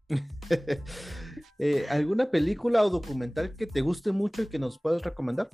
Eh, ¿Alguna película o documental que te guste mucho y que nos puedas recomendar?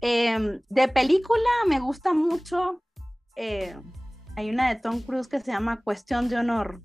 Em, de película me gusta mucho. Eh, hay una de Tom Cruise que se llama Cuestión de Honor.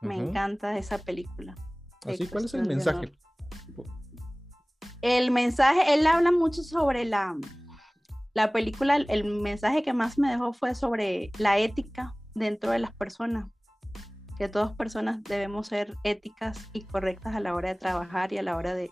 Me encanta esa película. Así, ¿cuál es el mensaje? El mensaje, él habla mucho sobre la, la película, el mensaje que más me dejó fue sobre la ética dentro de las personas, que todas personas debemos ser éticas y correctas a la hora de trabajar y a la hora de,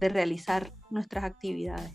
de realizar nuestras actividades.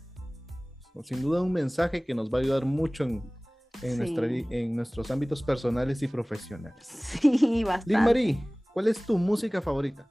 Sin duda un mensaje que nos va a ayudar mucho en, en, nuestra, en nuestros ámbitos personales y profesionales. Sí, bastante. Lynn Marie, ¿cuál es tu música favorita?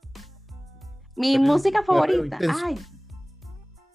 Mi música favorita. Ay,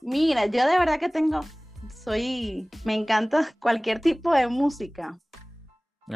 mira, yo de verdad que tengo, soy, me encanta cualquier tipo de música.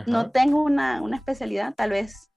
No tengo una, especialidad, tal vez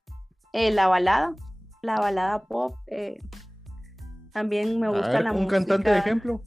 eh, la balada, la balada pop. Eh, también me gusta la música. ¿Un cantante de ejemplo?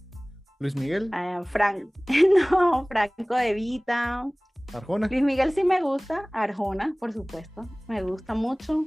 Luis Miguel. Ah, Frank, no, Franco de Vita. Arjona. Luis Miguel sí me gusta, Arjona, por supuesto, me gusta mucho.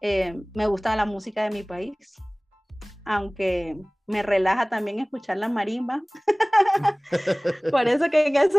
Eh, me gusta la música de mi país, aunque me relaja también escuchar la marimba. por eso que en ese,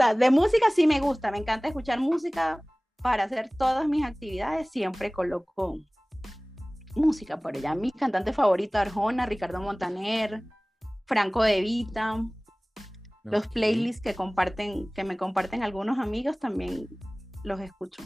sea, de música sí me gusta, me encanta escuchar música para hacer todas mis actividades, siempre coloco música, pero ya mi cantante favorito, Arjona, Ricardo Montaner, Franco De Vita, los playlists que comparten, que me comparten algunos amigos también los escucho.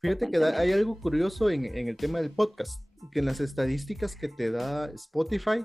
Fíjate que hay algo curioso en, en, el tema del podcast, que en las estadísticas que te da Spotify,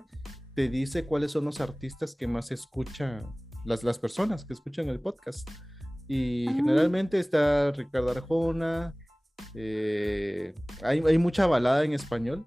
te dice cuáles son los artistas que más escuchan las, las personas que escuchan el podcast. Y ah. generalmente está Ricardo Arjona, eh, hay, hay, mucha balada en español.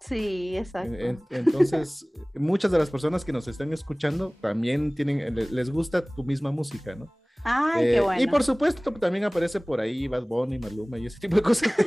Sí, exacto. entonces, muchas de las personas que nos están escuchando también tienen, les gusta tu misma música, ¿no? Ay, qué bueno. Y por supuesto también aparece por ahí Bad Bunny, Maluma y ese tipo de cosas.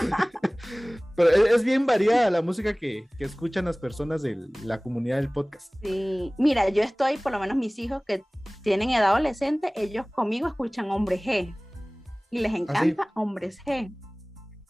Pero es bien variada la música que, que, escuchan las personas de la comunidad del podcast. Sí, mira, yo estoy, por lo menos mis hijos que tienen edad adolescente, ellos conmigo escuchan Hombre G y les ¿Ah, encanta Hombres G.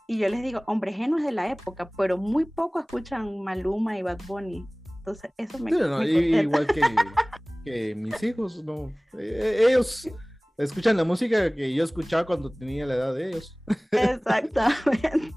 Y yo les digo, Hombre G no es de la época, pero muy poco escuchan Maluma y Bad Bunny. Entonces, eso me, Igual que, que, mis hijos, no. Eh, ellos escuchan la música que yo escuchaba cuando tenía la edad de ellos. Exactamente.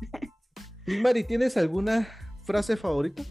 Y Mari, ¿tienes alguna frase favorita?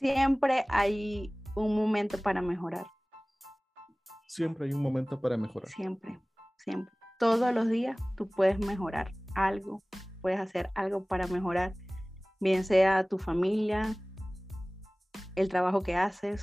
Siempre hay un momento para mejorar. Siempre hay un momento para mejorar. Siempre, siempre. Todos los días tú puedes mejorar algo, puedes hacer algo para mejorar, bien sea tu familia, el trabajo que haces,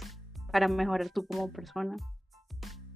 para mejorar tú como persona.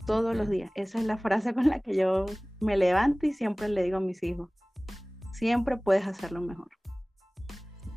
Todos los días. Esa es la frase con la que yo me levanto y siempre le digo a mis hijos siempre puedes hacerlo mejor.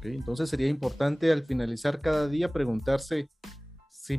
entonces sería importante al finalizar cada día preguntarse si,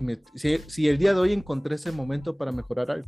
si, el día de hoy encontré ese momento para mejorar algo.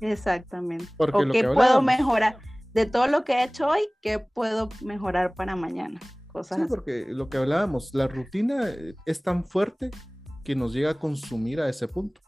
Exactamente. Porque o qué puedo mejorar de todo lo que he hecho hoy, qué puedo mejorar para mañana. Cosas sí, porque lo que hablábamos, la rutina eh, es tan fuerte que nos llega a consumir a ese punto.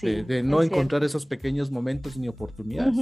de, no encontrar esos pequeños momentos ni oportunidades.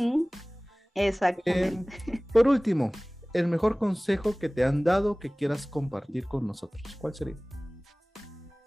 Exactamente. Eh, por último, el mejor consejo que te han dado que quieras compartir con nosotros? ¿Cuál sería?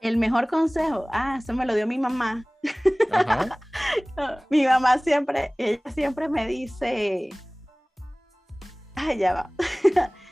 El mejor consejo, ah, eso me lo dio mi mamá. mi mamá siempre, ella siempre me dice, ay, ya va.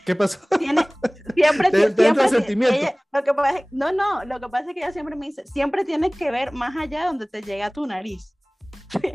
¿Qué pasó? Tiene, siempre, sentimiento. lo que pasa, no, no, lo que pasa es que ella siempre me dice, siempre tienes que ver más allá donde te llega tu nariz.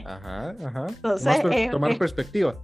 Ajá, ajá. Entonces, tomar perspectiva.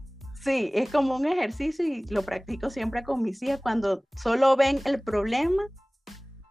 Sí, es como un ejercicio y lo practico siempre con mis hijas cuando solo ven el problema,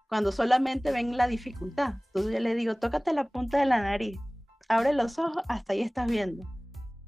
cuando solamente ven la dificultad. Entonces yo les digo, tócate la punta de la nariz, abre los ojos, hasta ahí estás viendo.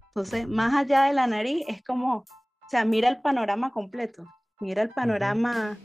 Entonces, más allá de la nariz es como, o sea, mira el panorama completo, mira el panorama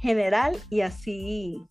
general y así,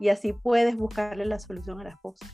y así puedes buscarle la solución a las cosas.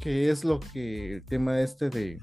¿Qué es lo que el tema este de...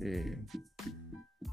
Eh,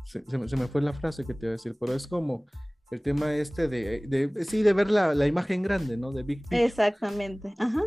se, me, fue la frase que te iba a decir, pero es como el tema este de, sí, de ver la, imagen grande, ¿no? De Big Exactamente, ajá.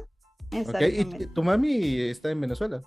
Exactamente. ¿Y tu mami está en Venezuela?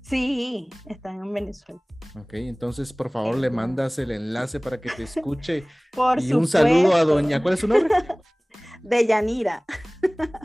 Sí, está en Venezuela. Ok, entonces por favor le mandas el enlace para que te escuche. Por y un saludo a doña, ¿cuál es su nombre? Deyanira.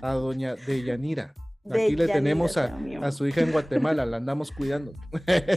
A doña Deyanira. Aquí le tenemos a, su hija en Guatemala, la andamos cuidando.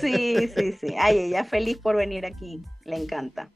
Sí, sí, sí. Ay, ella feliz por venir aquí, le encanta.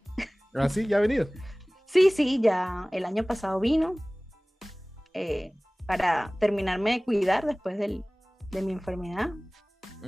¿Ah, sí? ¿Ya ha venido? Sí, sí, ya el año pasado vino eh, para terminarme de cuidar después de mi enfermedad.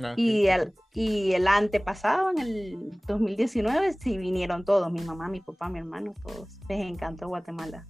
Ah, y, el, y el antepasado, en el 2019, sí vinieron todos, mi mamá, mi papá, mi hermano, todos. Les encantó Guatemala.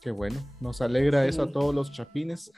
Qué bueno, nos alegra eso a todos los chapines.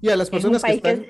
Y a las personas que están...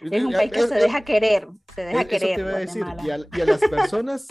es un país que se deja querer, se deja querer. Y, a, las personas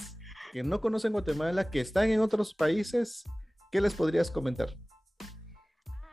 que no conocen Guatemala, que están en otros países, ¿qué les podrías comentar?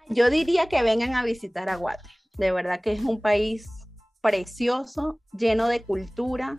Yo diría que vengan a visitar a Guate. De verdad que es un país precioso, lleno de cultura.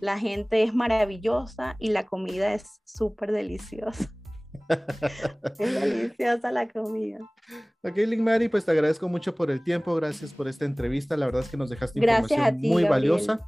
La gente es maravillosa y la comida es súper deliciosa es deliciosa la comida. Ok, Link Mary, pues te agradezco mucho por el tiempo, gracias por esta entrevista, la verdad es que nos dejaste información muy valiosa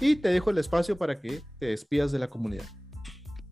y te dejo el espacio para que te despidas de la comunidad.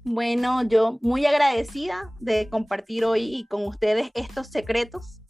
Bueno, yo muy agradecida de compartir hoy con ustedes estos secretos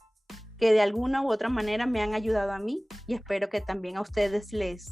que de alguna u otra manera me han ayudado a mí y espero que también a ustedes les,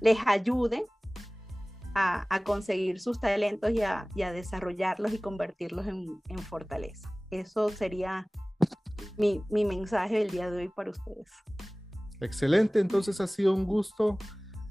les ayude a, conseguir sus talentos y a, desarrollarlos y convertirlos en, fortaleza. Eso sería mi, mensaje del día de hoy para ustedes. Excelente, entonces ha sido un gusto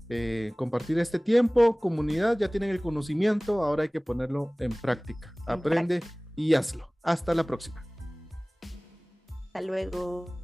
eh, compartir este tiempo. Comunidad, ya tienen el conocimiento, ahora hay que ponerlo en práctica. Aprende y hazlo. Hasta la próxima. Hasta luego.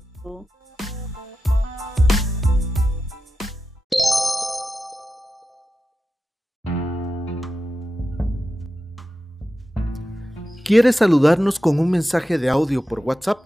¿Quieres saludarnos con un mensaje de audio por WhatsApp?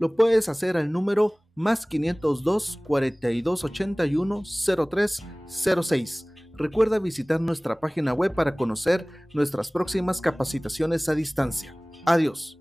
Lo puedes hacer al número más 502 4281 0306. Recuerda visitar nuestra página web para conocer nuestras próximas capacitaciones a distancia. Adiós.